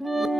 you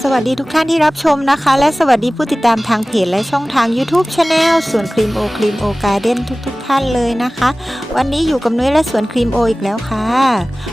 สวัสดีทุกท่านที่รับชมนะคะ และสวัสดีผู้ติดตามทางเพจและช่องทาง YouTube Channel สวนครีมโอครีมโอการ์เด้นทุกๆทท่านเลยนะคะ วันนี้อยู่กับนุ้ยและสวนครีมโออีกแล้วค่ะ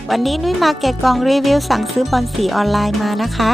วันนี้นุ้ยมาแกะกล่องรีวิวสั่งซื้อบอลสีออนไลน์มานะคะ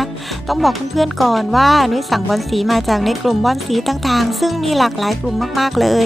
ต้องบอกเพื่อนๆก่อนว่านุ้ยสั่งบอลสีมาจากในกลุ่มบอลสีต่างๆ ซึ่งมีหลากหลายกลุ่มมากๆเลย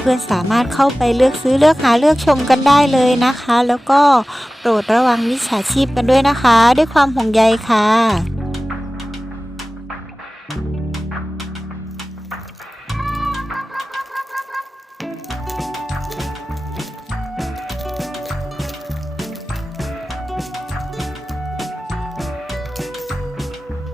เพื่อนๆสามารถเข้าไปเลือกซื้อเลือกหาเลือกชมกันได้เลยนะคะ แล้วก็โปรดระวังมิจฉาชีพกันด้วยนะคะ ด้วยความห่วงใยค่ะ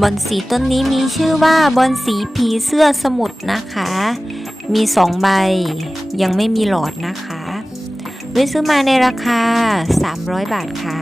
บอนสีต้นนี้มีชื่อว่าบอนสีผีเสื้อสมุทรนะคะ มีสองใบยังไม่มีหลอดนะคะวิซื้อมาในราคา 300 บาทค่ะ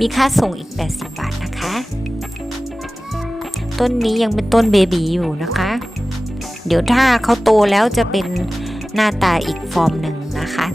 มีค่าส่งอีก 80 บาทนะคะ ต้นนี้ยังเป็นต้นเบบีอยู่นะคะ เดี๋ยวถ้าเขาโตแล้วจะเป็นหน้าตาอีกฟอร์มหนึ่งนะคะ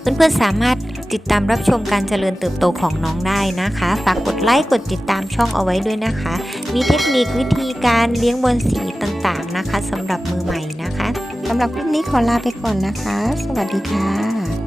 เพื่อนๆสามารถ ติดตามรับชมการเจริญเติบโตของน้องได้นะคะ ฝากกดไลค์กดติดตามช่องเอาไว้ด้วยนะคะ มีเทคนิควิธีการเลี้ยงบนสีต่างๆนะคะสำหรับมือใหม่นะคะสำหรับคลิปนี้ขอลาไปก่อนนะคะ สวัสดีค่ะ